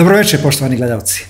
Dobroveče, poštovani gledalci.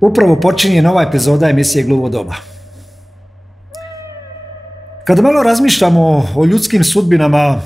Upravo počinje nova epizoda emisije Gluvo doba. Kada malo razmišljamo o ljudskim sudbinama,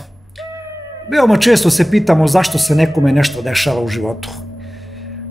veoma često se pitamo zašto se nekome nešto dešava u životu.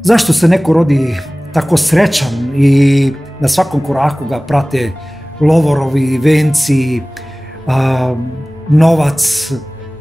Zašto se neko rodi tako srećan i na svakom koraku ga prate lovorovi, venci, a, novac,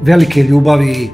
velike ljubavi,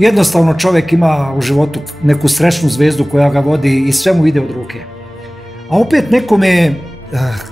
Jednostavno čovek ima u životu neku srećnu zvezdu koja ga vodi i sve mu ide od ruke. A opet nekome eh,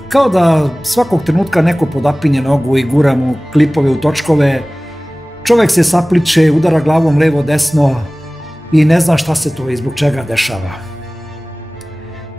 kao da svakog trenutka neko podapinje nogu i gura mu klipove u točkove, čovek se sapliče, udara glavom levo desno i ne zna šta se to i zbog čega dešava.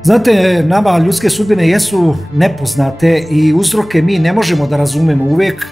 Znate, nama ljudske sudbine jesu nepoznate i uzroke mi ne možemo da razumemo uvek,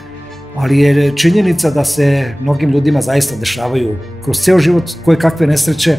ali je činjenica da se mnogim ljudima zaista dešavaju kroz ceo život koje kakve nesreće,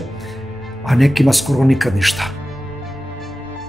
a nekima skoro nikad ništa.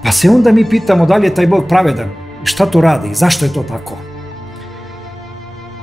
Pa se onda mi pitamo da li je taj Bog pravedan i šta to radi i zašto je to tako.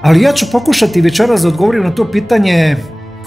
Ali ja ću pokušati večeras da odgovorim na to pitanje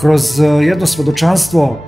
kroz e, jedno svodočanstvo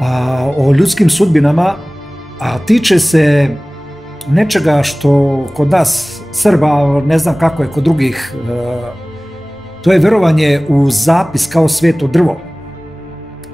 a, o ljudskim sudbinama, a tiče se nečega što kod nas Srba, ne znam kako je kod drugih, e, to je verovanje u zapis kao sveto drvo.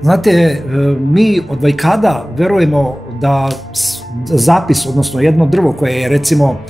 Znate, e, mi od Vajkada verujemo da zapis, odnosno jedno drvo koje je recimo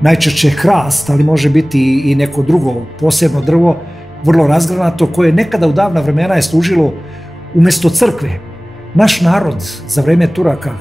najčešće hrast, ali može biti i neko drugo posebno drvo, vrlo razgranato, koje nekada u davna vremena je služilo umesto crkve. Naš narod za vreme Turaka,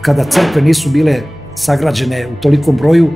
kada crkve nisu bile sagrađene u tolikom broju,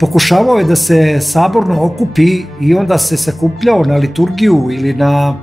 pokušavao je da se saborno okupi i onda se sakupljao na liturgiju ili na,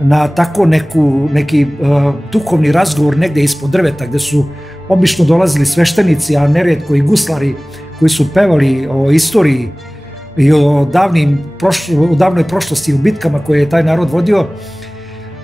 na tako neku, neki uh, duhovni razgovor negde ispod drveta gde su obično dolazili sveštenici, a neredko i guslari koji su pevali o istoriji i o, davnim, prošlo, o davnoj prošlosti u bitkama koje je taj narod vodio.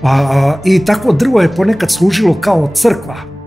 A, a, I tako drvo je ponekad služilo kao crkva,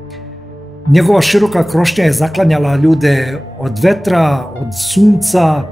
Njegova široka krošnja je zaklanjala ljude od vetra, od sunca,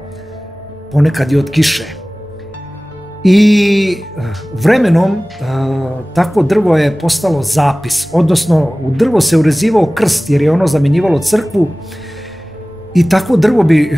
ponekad i od kiše. I eh, vremenom eh, takvo drvo je postalo zapis, odnosno u drvo se urezivao krst jer je ono zamenjivalo crkvu i takvo drvo bi eh,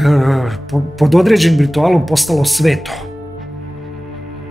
pod određenim ritualom postalo sveto.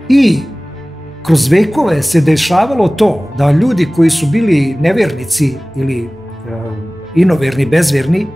I kroz vekove se dešavalo to da ljudi koji su bili nevernici ili inoverni, bezverni,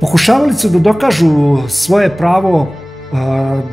pokušavali su da dokažu svoje pravo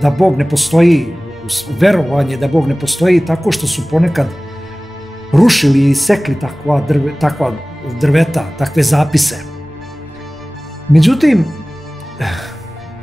da Bog ne postoji, verovanje da Bog ne postoji tako što su ponekad rušili i sekli takva, drve, takva drveta, takve zapise. Međutim,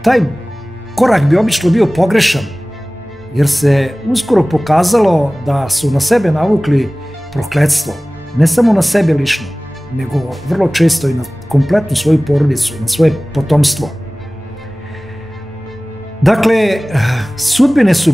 taj korak bi obično bio pogrešan, jer se uskoro pokazalo da su na sebe navukli prokledstvo, ne samo na sebe lično, nego vrlo često i na kompletnu svoju porodicu, na svoje potomstvo. Dakle, sudbine su,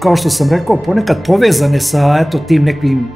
kao što sam rekao, ponekad povezane sa eto, tim nekim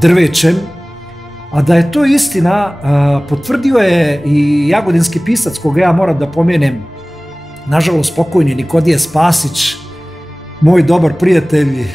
drvećem, a da je to istina, potvrdio je i jagodinski pisac koga ja moram da pomenem, nažalost pokojni Nikodije Spasić, moj dobar prijatelj,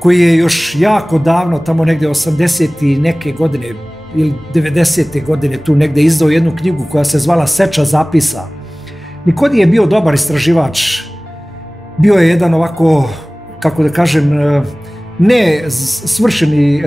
koji je još jako davno, tamo negde 80. i neke godine, ili 90. godine, tu negde izdao jednu knjigu koja se zvala Seča zapisa. Nikodi je bio dobar istraživač. Bio je jedan ovako, kako da kažem, ne svršeni e,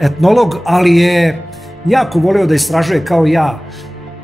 etnolog, ali je jako volio da istražuje kao ja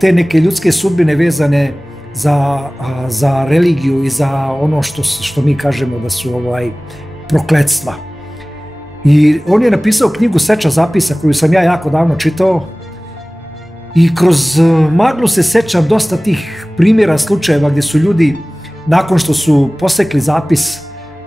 te neke ljudske sudbine vezane za, za religiju i za ono što, što mi kažemo da su ovaj prokledstva. I on je napisao knjigu Seča zapisa koju sam ja jako davno čitao i kroz e, maglu se sećam dosta tih primjera, slučajeva gdje su ljudi nakon što su posekli zapis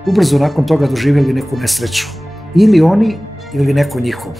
ubrzo nakon toga doživjeli neku nesreću. Ili oni ili neko njihov.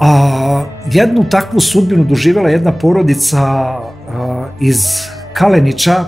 A jednu takvu sudbinu doživjela jedna porodica a, iz Kalenića,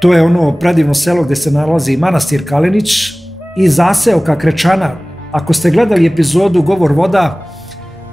to je ono predivno selo gde se nalazi manastir Kalenić i zaseoka Krečana. Ako ste gledali epizodu Govor voda,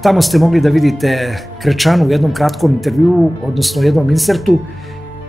tamo ste mogli da vidite Krečanu u jednom kratkom intervjuu, odnosno jednom insertu,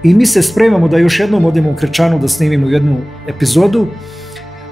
i mi se spremamo da još jednom odemo u Krečanu da snimimo jednu epizodu,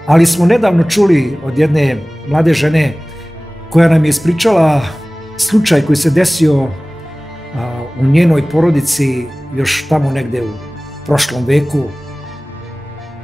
ali smo nedavno čuli od jedne mlade žene koja nam je ispričala slučaj koji se desio u njenoj porodici još tamo negde u prošlom veku,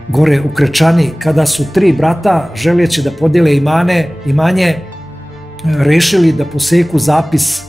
gore u Krečani, kada su tri brata, želeći da podele imane, imanje, rešili da poseku zapis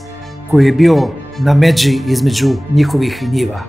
koji je bio na međi između njihovih njiva.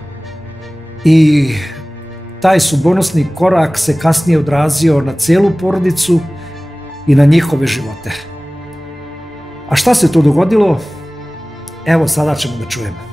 I taj sudbonosni korak se kasnije odrazio na celu porodicu i na njihove živote. A šta se to dogodilo? Evo sada ćemo da čujemo.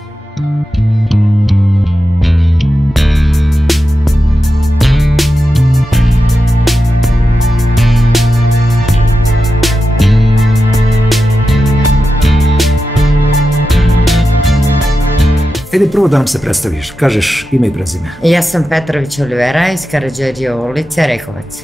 Ajde prvo da nam se predstaviš, kažeš ime i prezime. Ja sam Petrović Olivera iz Karadžorije ulice, Rehovac.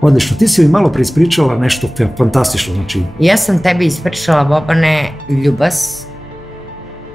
Odlično, ti si mi malo preispričala nešto fantastično, znači... Ja sam tebi ispričala, Bobane, ljubas,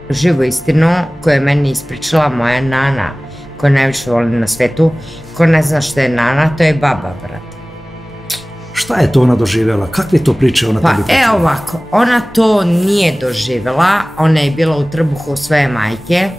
živu istinu, koju je meni ispričala moja nana, koja najviše voli na svetu. Ko ne zna što je nana, to je baba, brate. Šta je to ona doživjela? Kakve to priče ona pa, tebi pričala? Pa, e ovako, ona to nije doživjela, ona je bila u trbuhu svoje majke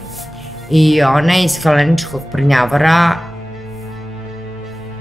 i ona je iz Kaleničkog prnjavora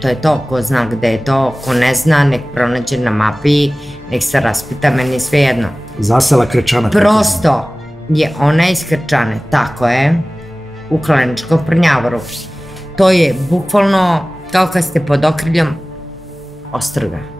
To je to, ko zna gde je to, ko ne zna, nek pronađe na mapi, nek se raspita, meni je sve jedno. Zasela Krečana. Prosto je ona iz Krčane, tako je, u Kaleničkom prnjavoru. To je bukvalno kao kad ste pod okriljom ostrga.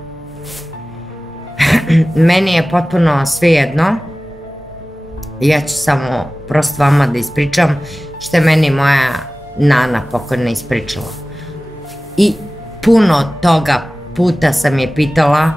Meni je potpuno sve jedno, ja ću samo prosto vama da ispričam što je meni moja nana pokojna ispričala. I puno toga puta sam je pitala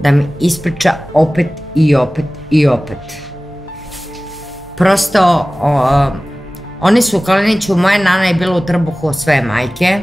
da mi ispriča opet i opet i opet. Prosto, o, oni su u Kaliniću, moja nana je bila u trbuhu sve majke.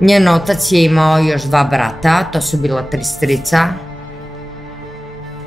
Njen otac je imao još dva brata, to su bila tri strica,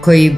koji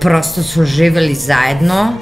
prosto su živeli zajedno.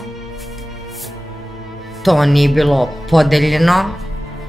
To nije bilo podeljeno,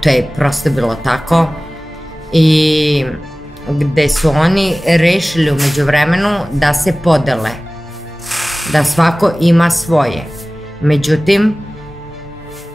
to je prosto bilo tako i gde su oni rešili umeđu vremenu da se podele, da svako ima svoje. Međutim,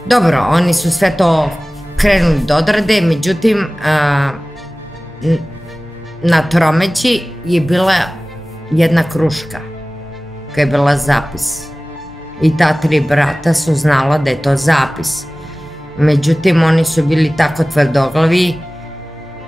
dobro, oni su sve to krenuli da odrade, međutim, a, na tromeći je bila jedna kruška koja je bila zapis. I ta tri brata su znala da je to zapis. Međutim, oni su bili tako tvrdoglavi,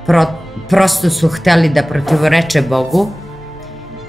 pro, prosto su hteli da protivoreče Bogu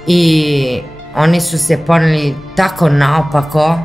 i oni su se poneli tako naopako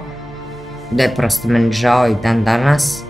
da je prosto meni žao i dan danas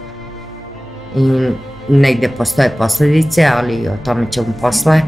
i negde postoje posledice, ali o tome ćemo posle.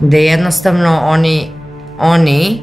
Da jednostavno oni, oni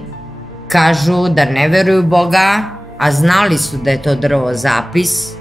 kažu da ne veruju Boga, a znali su da je to drvo zapis,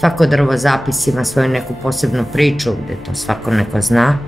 Svako drvo zapis ima svoju neku posebnu priču gde to svako neko zna.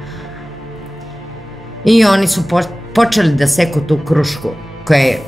I oni su po, počeli da seku tu krušku koja je,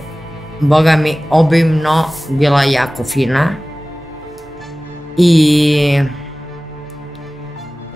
boga mi, obimno bila jako fina. I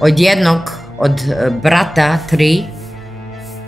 od jednog, od brata, tri,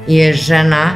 je žena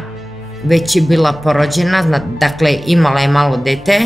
već je bila porođena, dakle imala je malo dete,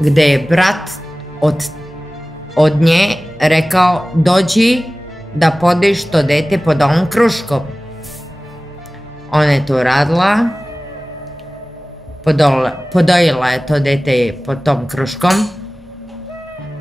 gde je brat od od nje rekao dođi da podiš to dete pod ovom kruškom. Ona je to radila, podojila je to dete pod tom kruškom,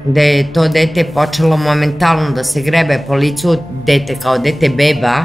gde je to dete počelo momentalno da se grebe po licu, dete kao dete beba,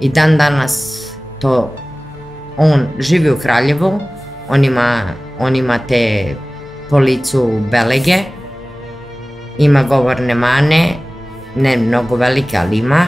i dan danas to on živi u Kraljevu, on ima, on ima te po licu belege, ima govorne mane, ne mnogo velike, ali ima,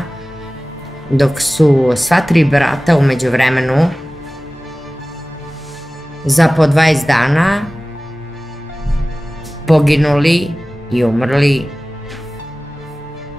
dok su sva tri brata umeđu vremenu za po 20 dana poginuli i umrli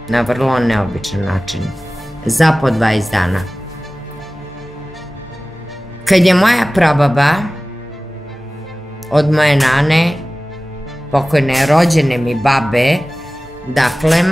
na vrlo neobičan način. Za po 20 dana. Kad je moja prababa od moje nane, pokojne rođene mi babe, dakle,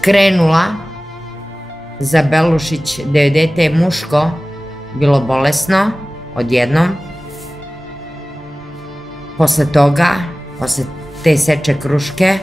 krenula za Belušić, da je dete muško bilo bolesno odjednom. Posle toga, posle te seče kruške,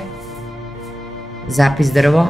zapis drvo,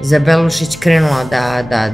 za Belušić krenula da, da,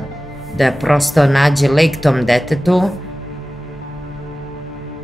da prosto nađe lek tom detetu.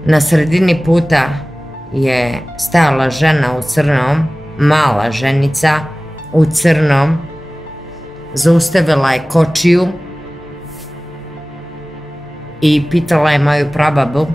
Na sredini puta je stajala žena u crnom, mala ženica u crnom, zaustavila je kočiju i pitala je moju prababu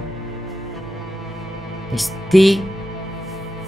jesi ti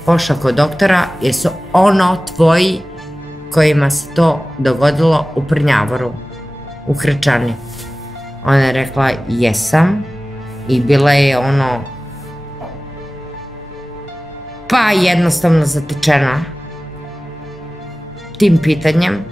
pošla kod doktora, jesu ono tvoji kojima se to dogodilo u Prnjavoru, u Hrčani. Ona je rekla jesam. I bila je ono pa jednostavno zatečena tim pitanjem.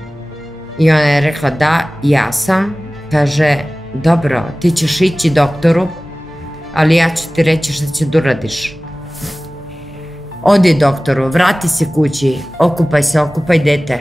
I ona je rekla da, ja sam, kaže, dobro, ti ćeš ići doktoru, ali ja ću ti reći šta će da uradiš. Odi doktoru, vrati se kući, okupaj se, okupaj dete.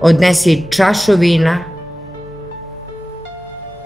Odnesi čašu vina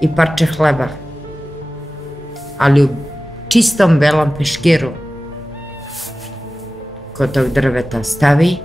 i parče hleba. Ali u čistom belom peškiru kod tog drveta stavi.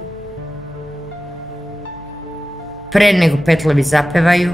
Pre nego petlovi zapevaju,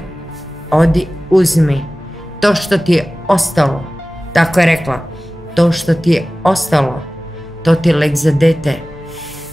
odi uzmi to što ti je ostalo. Tako je rekla, to što ti je ostalo to ti je lek za dete.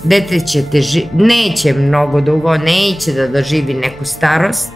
Dete će te ži... neće mnogo dugo, neće da doživi neku starost,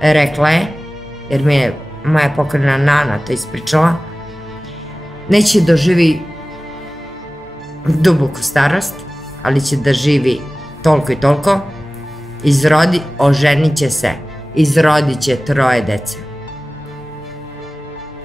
rekla je, jer mi je moja pokrena Nana to ispričala, neće doživi duboku starost, ali će da živi toliko i toliko, izrodi, oženit će se, izrodit će troje dece.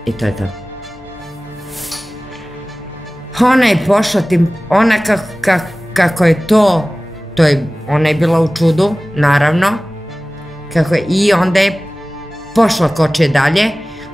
I to je to. Ona je pošla tim, ona kako, kako, kako je to, to je, ona je bila u čudu, naravno, kako je, i onda je pošla koče dalje,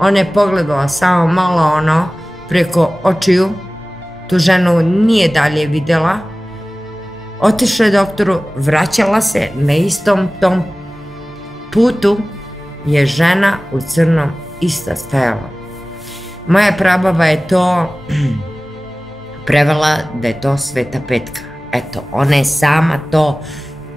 ona je pogledala samo malo ono, preko očiju, tu ženu nije dalje videla, otišla je doktoru, vraćala se na istom tom putu je žena u crnom ista stajala. Moja prababa je to prevela da je to Sveta Petka. Eto, ona je sama to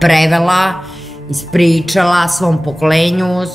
prevela, ispričala svom pokolenju,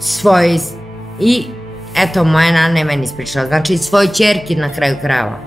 svoj... I, eto, moja nana je meni ispričala. Znači, svoj čerki na kraju krava.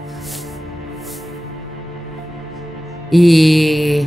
I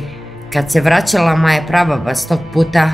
kad se vraćala moja prababa s tog puta,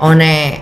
ona je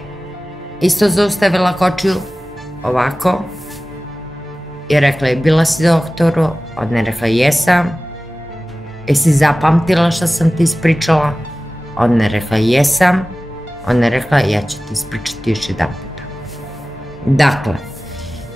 isto zaustavila kočiju, ovako, I rekla je, bila si doktoru? Ona je rekla, jesam. Jesi zapamtila šta sam ti ispričala? Ona je rekla, jesam. Ona je rekla, ja ću ti ispričati još jedan puta. Dakle,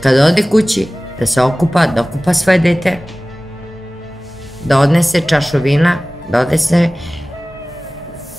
kada ode kući, da se okupa, da okupa svoje dete, da odnese čašu vina, da odnese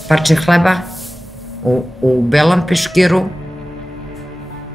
parče hleba u, u belom peškiru,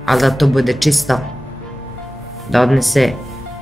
ali da to bude čisto da odnese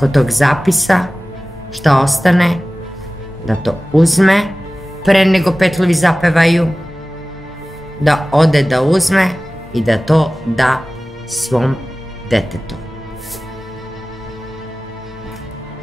kod tog zapisa šta ostane, da to uzme pre nego petlovi zapevaju, da ode da uzme i da to da svom detetu.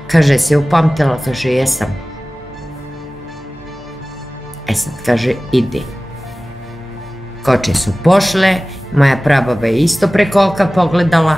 Kaže, se upamtila, kaže, jesam. E sad, kaže, idi. Koče su pošle, moja prababa je isto preko oka pogledala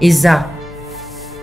iza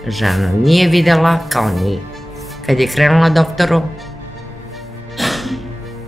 žena nije videla, kao ni kad je krenula doktoru,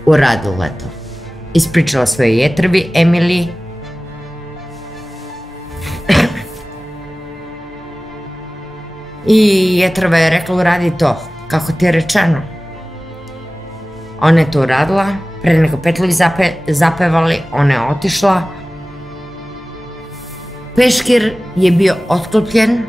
uradila to. Ispričala svoje jetrvi Emily, I jetrva je rekla uradi to, kako ti je rečeno. Ona je to uradila, pre nego petlovi zape, zapevali, ona je otišla. Peškir je bio otklopljen,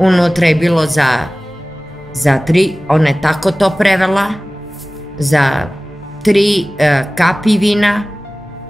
unutra je bilo za, za tri, ona je tako to prevela, za tri e, kapi vina,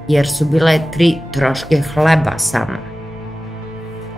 jer su bile tri troške hleba samo.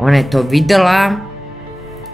Ona je to videla,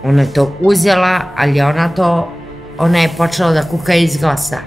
ona je to uzela, ali ona to, ona je počela da kuka iz glasa.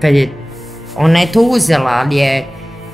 Kad je, ona je to uzela, ali je,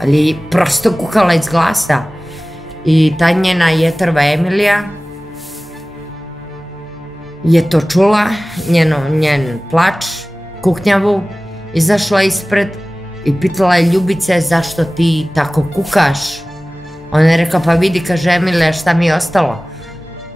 ali je prosto kukala iz glasa. I ta njena jetrva Emilija je to čula, njeno, njen plač, kuknjavu, izašla ispred i pitala je Ljubice zašto ti tako kukaš. Ona je rekla pa vidi kaže Emile šta mi je ostalo.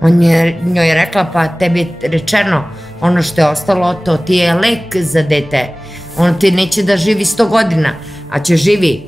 On je njoj rekla pa tebi je rečeno ono što je ostalo to ti je lek za dete. On ti neće da živi 100 godina, a će živi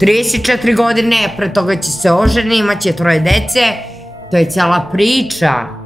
34 godine, pre toga će se oženi, imaće troje dece, to je cijela priča.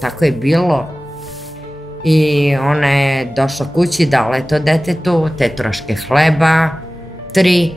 Tako je bilo. I ona je došla kući, dala je to detetu, te troške hleba, tri,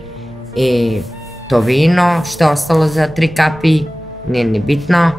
i to vino što je ostalo za tri kapi, nije ni bitno.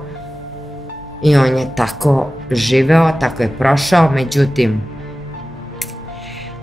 I on je tako živeo, tako je prošao, međutim,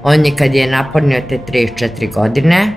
on je kad je napunio te 34 godine,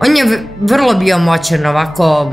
on je vrlo bio moćan ovako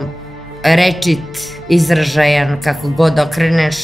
rečit, izražajan, kako god okreneš.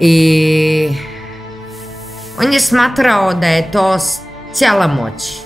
I on je smatrao da je to cijela moć,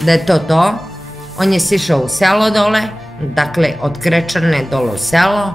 da je to to. On je sišao u selo dole, dakle od Krečane dole u selo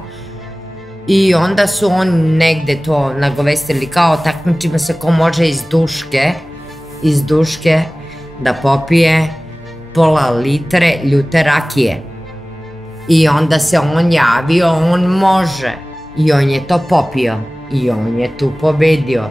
i onda su on negde to nagovestili kao takmičima se ko može iz duške, iz duške da popije pola litre ljute rakije. I onda se on javio, on može. I on je to popio. I on je tu pobedio.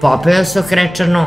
Popio su krečano,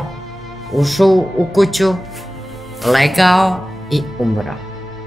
ušao u kuću, legao i umrao.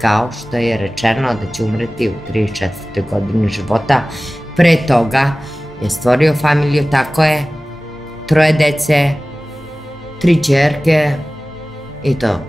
Kao što je rečeno da će umreti u 34. godini života. Pre toga je stvorio familiju, tako je, troje dece, tri čerke i to.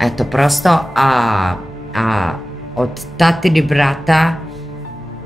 Eto, prosto, a, a od tatini brata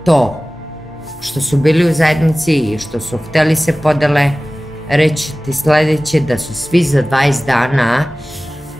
to što su bili u zajednici i što su hteli se podele, reći ti sledeće da su svi za 20 dana,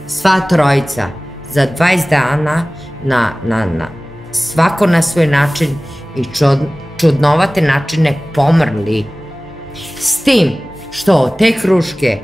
sva trojica, za 20 dana na, na, na svako na svoj način i čud, čudnovate načine pomrli. S tim što te kruške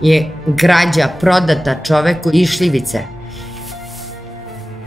je građa prodata čoveku išljivice.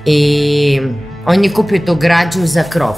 I on je kupio tu građu za krov.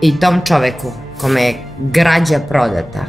I tom čoveku, kome je građa prodata,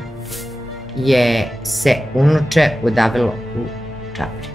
je se unuče udavilo u čapri.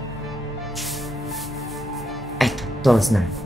Eto, to znam.